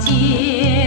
相